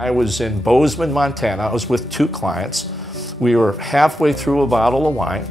I was in Bozeman, Montana. I was with two clients. We were halfway through a bottle of wine,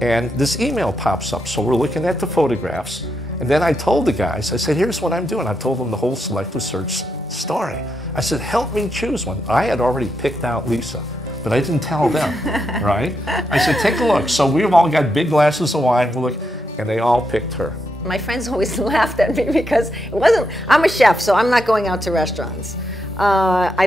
and this email pops up. So we're looking at the photographs. And then I told the guys, I said, here's what I'm doing. I told them the whole selective search story. I said, help me choose one. I had already picked out Lisa, but I didn't tell them, right? I said, take a look. So we've all got big glasses of wine, we'll look, and they all picked her. My friends always laughed at me because it wasn't, I'm a chef, so I'm not going out to restaurants. Uh, I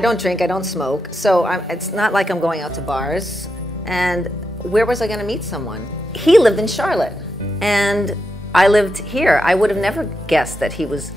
don't drink, I don't smoke, so I'm, it's not like I'm going out to bars. And where was I going to meet someone? He lived in Charlotte, and I lived here. I would have never guessed that he was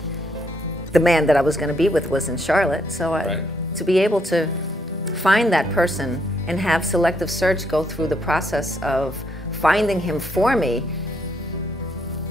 the man that I was going to be with was in Charlotte. So I, Right. to be able to find that person and have selective search go through the process of finding him for me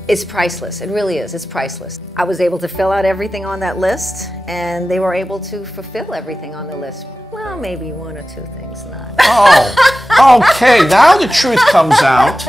is priceless. It really is. It's priceless. I was able to fill out everything on that list, and they were able to fulfill everything on the list. Well, maybe one or two things not. Oh, okay, now the truth comes out.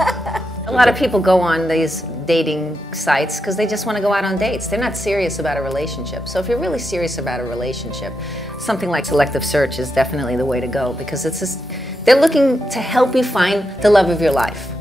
A lot of people go on these dating sites because they just want to go out on dates. They're not serious about a relationship. So if you're really serious about a relationship, something like selective search is definitely the way to go because it's just they're looking to help you find the love of your life.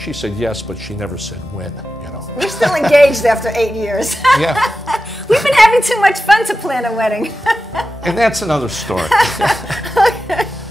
She said yes, but she never said when, you know. We're still engaged after eight years. Yeah, We've been having too much fun to plan a wedding. and that's another story.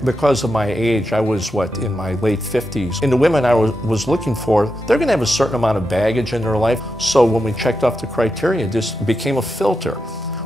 Because of my age, I was what, in my late 50s. And the women I was, was looking for, they're gonna have a certain amount of baggage in their life. So when we checked off the criteria, this became a filter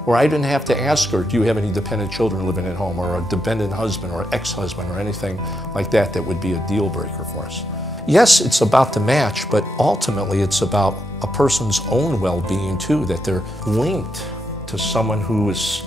where I didn't have to ask her, do you have any dependent children living at home or a dependent husband or ex-husband or anything like that that would be a deal breaker for us. Yes, it's about the match, but ultimately it's about a person's own well-being too, that they're linked to someone who is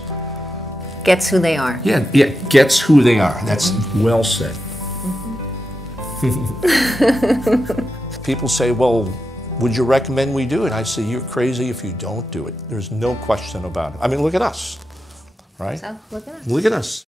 Gets who they are. yeah, yeah, gets who they are. That's well said. Mm-hmm. People say, well, would you recommend we do it? I say, you're crazy if you don't do it. There's no question about it. I mean, look at us, right? So look at us. Look at us.